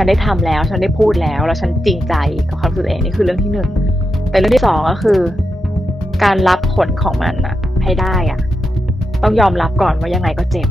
ฉันได้ทำแล้ว ฉันได้พูดแล้ว แล้วฉันจริงใจกับความรู้สึกเองนี่คือเรื่องที่หนึ่งแต่เรื่องที่สองก็คือ การรับผลของมันอะให้ได้อะต้องยอมรับก่อนว่ายังไงก็เจ็บ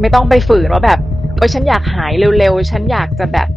ไม่ต้องไปฝืนว่าแบบเอ้ยฉันอยากหายเร็วๆ ฉันอยากจะแบบ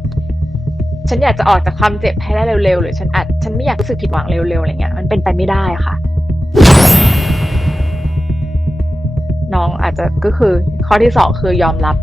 ฉันอยากจะออกจากความเจ็บให้ได้เร็วๆ หรือฉันอาจฉันไม่อยากรู้สึกผิดหวังเร็วๆ อะไรเงี้ย มันเป็นไปไม่ได้ค่ะ น้องอาจจะก็คือข้อที่สองคือยอมรับ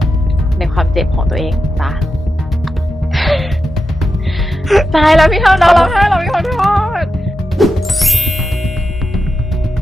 ในความเจ็บของตัวเองจ้ะตายแล้วพี่เท่าน้องร้องไห้เราพี่ขอโทษ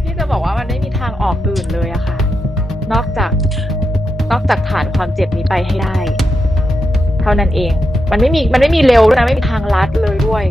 พี่จะบอกว่ามันไม่มีทางออกอื่นเลยอะค่ะ นอกจากนอกจากผ่านความเจ็บนี้ไปให้ได้ เท่านั้นเอง มันไม่มีมันไม่มีเร็วด้วยนะไม่มีทางลัดเลยด้วย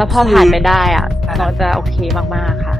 แล้วพอผ่านไปได้อะน้องจะโอเคมากๆค่ะ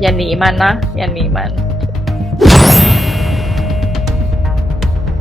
อย่าหนีมันนะ อย่าหนีมัน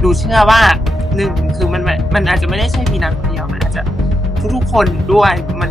ดูเชื่อว่าหนึ่งคือมันมันมันอาจจะไม่ได้ใช่พีนัทคนเดียวมันอาจจะทุกๆคนด้วยมัน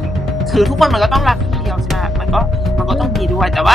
คือทุกคนมันก็ต้องรักคนเดียวใช่ไหมมันก็มันก็ต้องมีด้วยแต่ว่า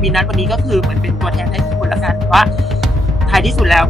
พีนัทวันนี้ก็คือเหมือนเป็นตัวแทนให้ทุกคนละกันว่าท้ายที่สุดแล้ว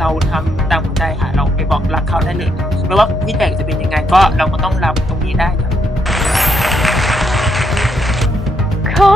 เราทำตามหัวใจค่ะ เราไปบอกรักเขาได้เลยไม่ว่าพี่แตกจะเป็นยังไงก็เราก็ต้องรับตรงนี้ได้ค่ะขอ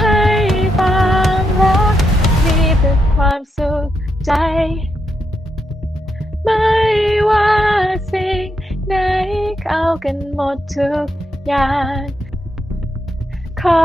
ให้ความรักมีแต่ความสุขใจ ไม่ว่าสิ่งไหนเข้ากันหมดทุกอย่างขอ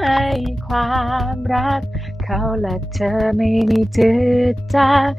ให้ความรัก เขาและเธอไม่มีจืดจาง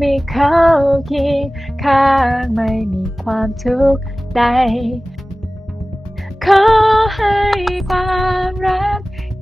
มีเขาเคียงข้างไม่มีความทุกข์ใด ขอให้ความรัก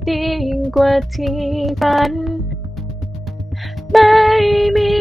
ดีกว่าที่ฝัน ไม่มี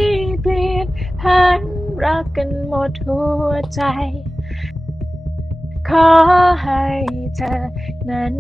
เปลี่ยนพันรักกันหมดหัวใจ ขอให้เธอนั้น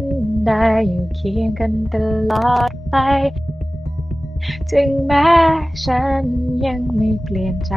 ได้อยู่เคียงกันตลอดไป ถึงแม้ฉันยังไม่เปลี่ยนใจ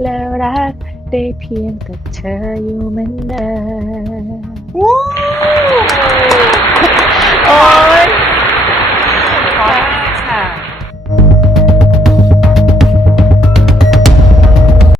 และรักได้เพียงแต่เธออยู่เหมือนเดิม